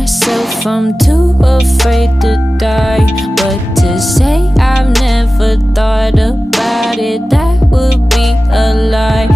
myself I'm too afraid to die. But to say I've never thought about it That would be a lie.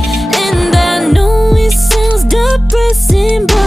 And I know it sounds depressing but